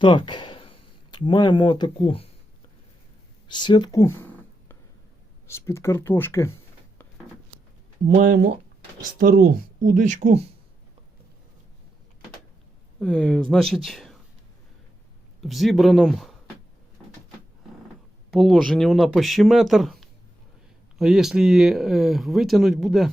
Так, маємо таку сітку з-під картошки. Маємо стару удочку. Е, значить, в зібраному положенні вона почти метр. А якщо її е, витягнути, буде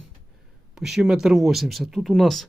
почти метр 80. Тут у нас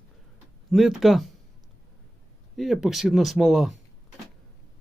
нитка і епоксидна смола.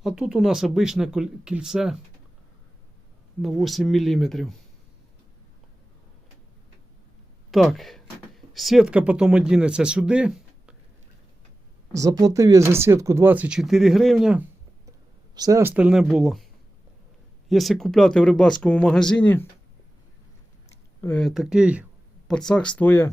А тут у нас обичне кільце на 8 мм. Так, сітка потім одінеться сюди. Заплатив я за сітку 24 гривня. Все остальне було. Якщо купляти в рибацькому магазині, е, такий пацак стоїть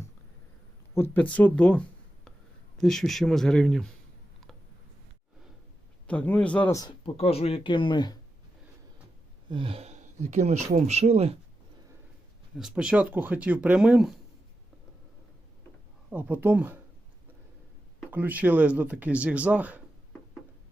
від 500 до 1000 чимось гривень. Так, ну і зараз покажу, яким ми, е, яким ми швом шили. Спочатку хотів прямим, а потім включили до такий зігзаг,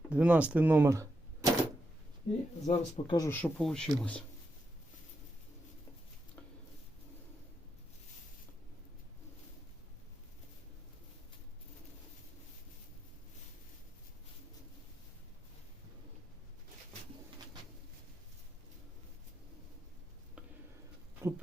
12 номер. І зараз покажу, що вийшло.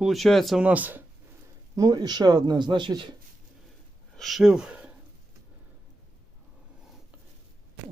Тут виходить у нас, ну і ще одне, значить, шив.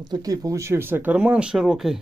Отакий получився карман широкий.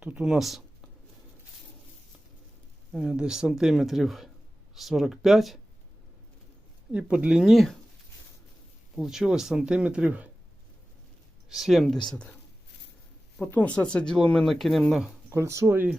Тут у нас е, десь сантиметрів 45. І по длині получилось сантиметрів 70. Потім все це діло ми накинемо на кольцо і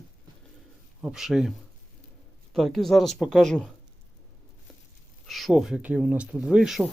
обшиємо. Так, і зараз покажу шов, який у нас тут вийшов.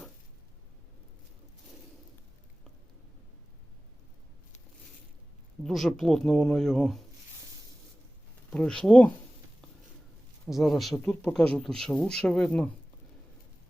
Дуже плотно воно його пройшло. Зараз ще тут покажу, тут ще лучше видно.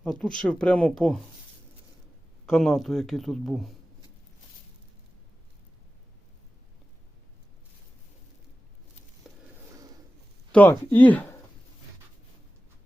А тут ще прямо по канату, який тут був. Так, і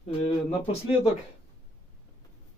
е, напослідок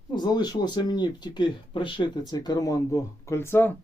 ну, залишилося мені тільки пришити цей карман до кольця.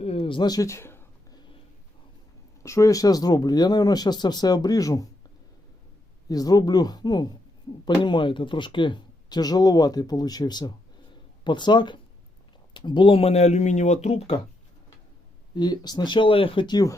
Е, значить, що я зараз зроблю? Я, мабуть, зараз це все обріжу і зроблю, ну, розумієте, трошки тяжеловатий получився пацак. Була в мене алюмінієва трубка. І спочатку я хотів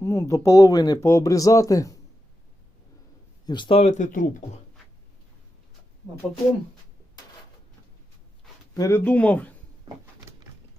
Ну, до половини пообрізати і вставити трубку. А потім передумав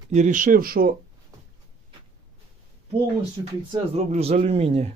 і вирішив, що повністю кільце зроблю з алюмінія.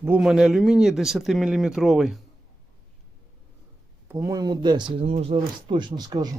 Був у мене алюміній 10 мм. По-моєму, 10, ну зараз точно скажу.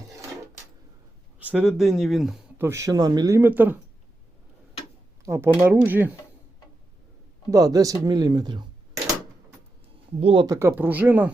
Всередині він товщина міліметр, а по наружі да, 10 мм. Була така пружина.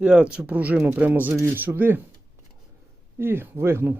Я цю пружину прямо завів сюди і вигнув.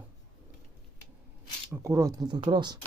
Акуратно так раз.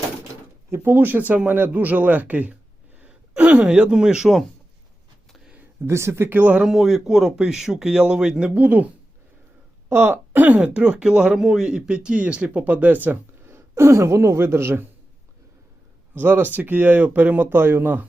І вийде в мене дуже легкий. Я думаю, що 10-кілограмові коропи і щуки я ловити не буду. А 3-кілограмові і 5, якщо попадеться, воно видерже. Зараз тільки я його перемотаю на,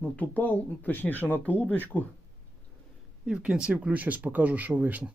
на ту пал, точніше на ту удочку. І в кінці включусь, покажу, що вийшло.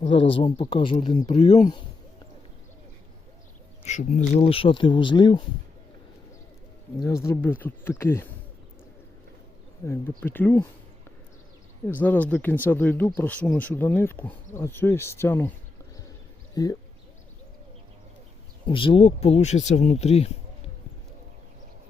Зараз вам покажу один прийом, щоб не залишати вузлів. Я зробив тут такий якби петлю. І зараз до кінця дойду, просуну сюди нитку, а цей стяну і узілок получится внутрі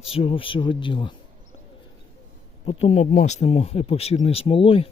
цього всього діла. Потім обмаснемо епоксидною смолою.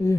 І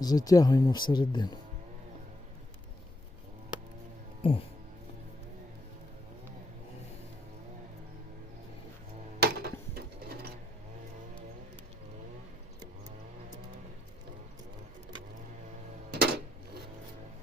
затягуємо всередину. О.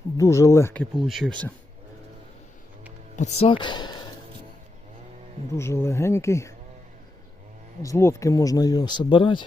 Дуже легкий получився. Пацак. Дуже легенький. З лодки можна його собирати,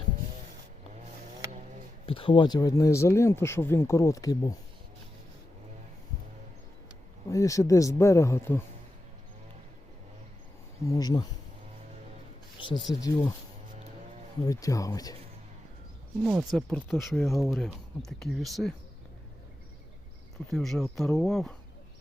підхватувати на ізоленту, щоб він короткий був. А якщо десь з берега, то можна все це діло витягувати. Ну а це про те, що я говорив. Ось такі віси. Тут я вже отарував,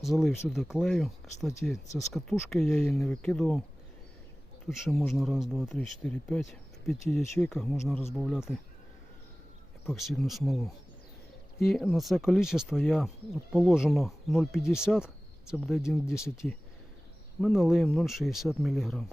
залив сюди клею. Кстати, це з катушки, я її не викидував. Тут ще можна раз, два, три, чотири, п'ять. В п'яти ячейках можна розбавляти епоксидну смолу. І на це кількість я от положено 0,50, це буде 1 к 10. Ми налиємо 0,60 мг.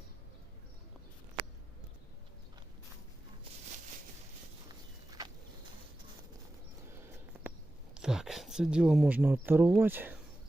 Так, це діло можна оттарувати,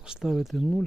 поставити 0.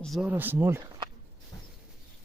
Зараз 0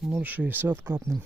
0,60 капнем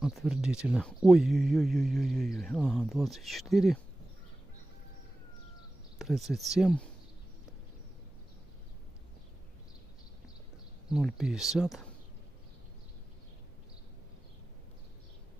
отвердительно. Ой-ой-ой-ой-ой-ой. Ага, 24 37 0,50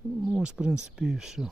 Ну, ось, в принципі, і все.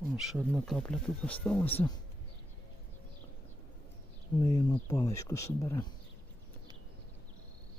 Ось Ще одна капля тут осталася. Ми її на паличку соберемо.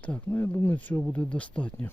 Так, ну я думаю, цього буде достатньо.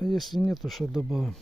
А якщо ні, то що додамо.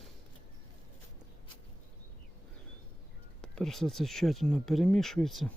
Тепер все це тщательно перемішується.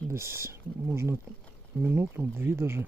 Десь можна минуту, дві даже.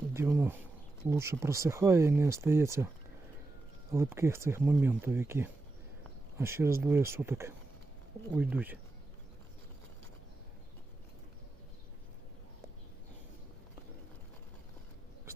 Тоді воно лучше просихає і не остається липких цих моментів, які аж через двоє суток уйдуть.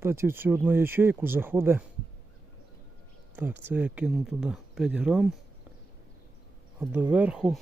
Кстати, в цю одну ячейку заходить. Так, це я кину туди 5 грам, а доверху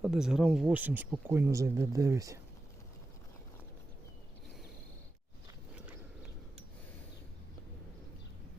та десь грам 8 спокійно зайде 9.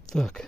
Так.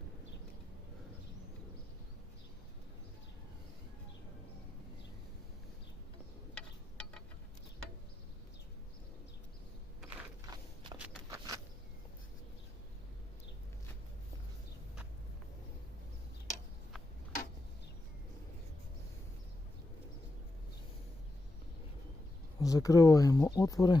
Закриваємо отвори.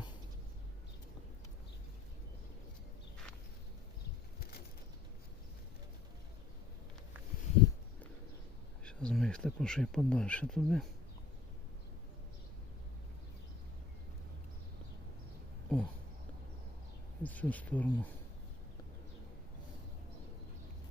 Зараз ми їх також і подальше туди. О, і цю сторону.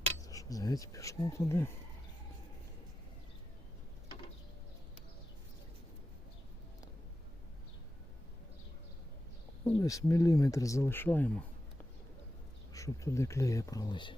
Це щось геть пішло туди. Десь міліметр залишаємо, щоб туди клея пролить.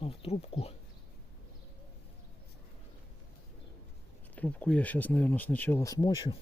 А в трубку Трубку я сейчас, наверное, сначала смочу.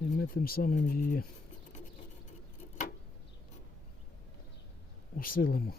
І ми тим самим її усилимо.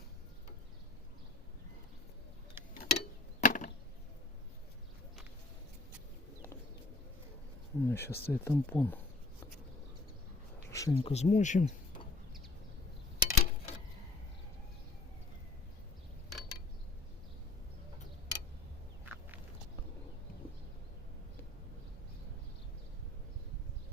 Ми зараз цей тампон хорошенько змочимо.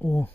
О.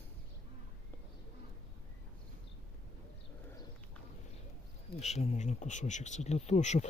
ще можна кусочок. Це для того, щоб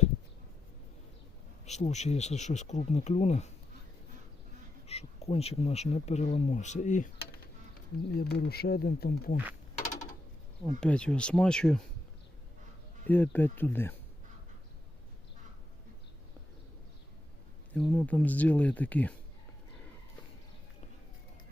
в случае, якщо щось крупне клюне, щоб кончик наш не переламався. І я беру ще один тампон, опять його смачую і опять туди. І воно там зробить такі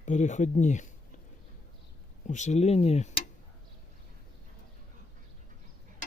переходні усилення.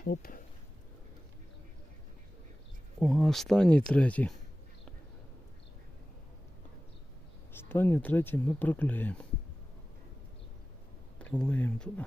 Оп. О, а останній третій. Останній третій ми проклеїмо. Пролеємо туди.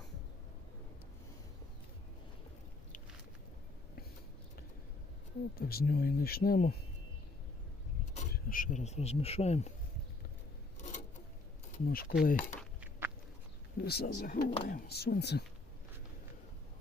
Так з нього і почнемо. Зараз ще раз розмішаємо. Наш клей. Ліса заховаємо. Сонце.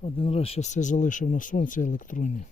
Один раз ще це залишив на сонці електронні.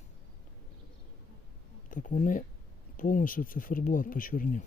Так вони повністю циферблат почорнів.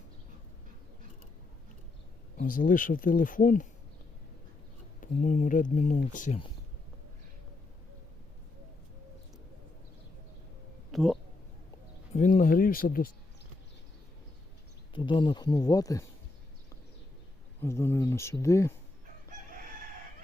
Залишив телефон, по-моєму, Redmi Note 7. То він нагрівся до туди напхнувати. Ось до, мабуть, сюди.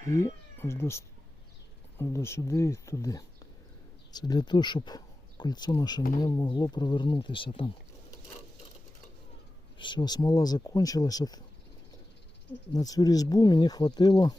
І ось до, ось до сюди і туди. Це для того, щоб кольцо наше не могло провернутися там. Все, смола закончилась. От на цю різьбу мені хватило.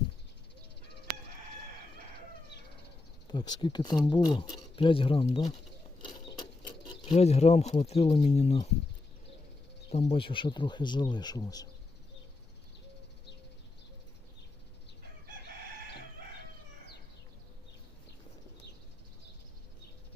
Так, скільки там було? 5 грам, да? 5 грам хватило мені на. Там бачу, ще трохи залишилось.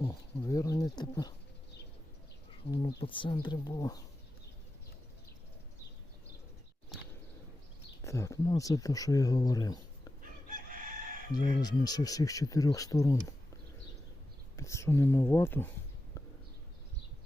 О, вирівнять тепер. Щоб воно по центрі було. Так, ну це те, що я говорив. Зараз ми з усіх чотирьох сторон підсунемо вату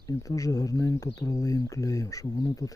і теж гарненько пролиємо клеєм, щоб воно тут.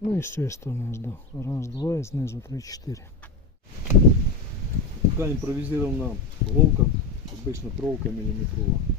Ну і з цієї сторони да. Раз, два і знизу три, чотири. Такая импровизированная головка, обычно проволока миллиметровая.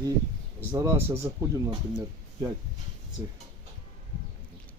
И за раз я заходил, например, 5 цих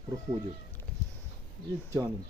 проходів і тянем.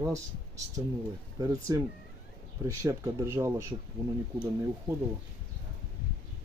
Раз, стягнули. Перед цим прищепка держала, щоб воно нікуди не уходило.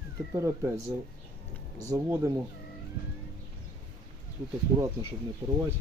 І тепер опять заводимо. Тут акуратно, щоб не порвати.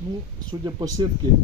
Ну, судя по сітці,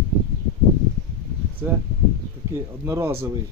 це такий одноразовий,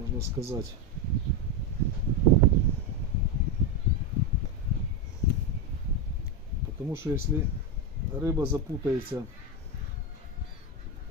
можна сказати. Тому що якщо риба запутається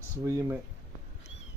своїми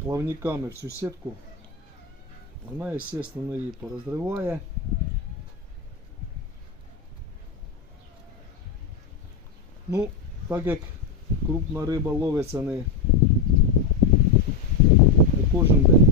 плавниками в цю сітку, вона, естественно, її порозриває. Ну, так як крупна риба ловиться не, не кожен день,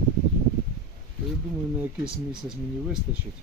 то я думаю, на якийсь місяць мені вистачить.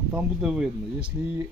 А там буде видно, якщо її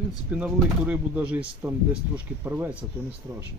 принципі на велику рибу, навіть якщо там десь трошки порветься, то не страшно.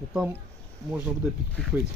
То там можна буде підкупити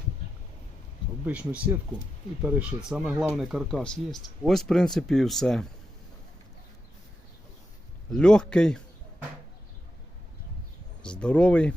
обичну сітку і перешити. Саме головне каркас є. Ось в принципі і все. Легкий, здоровий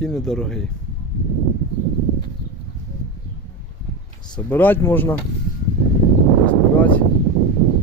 і недорогий. Собирати можна, збирати.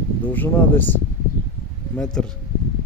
Довжина десь метр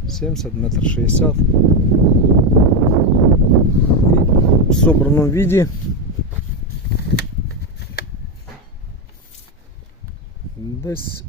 70, метр 60. І в собранном виде десь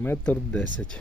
метр десять.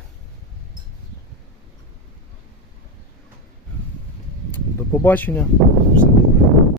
До побачення.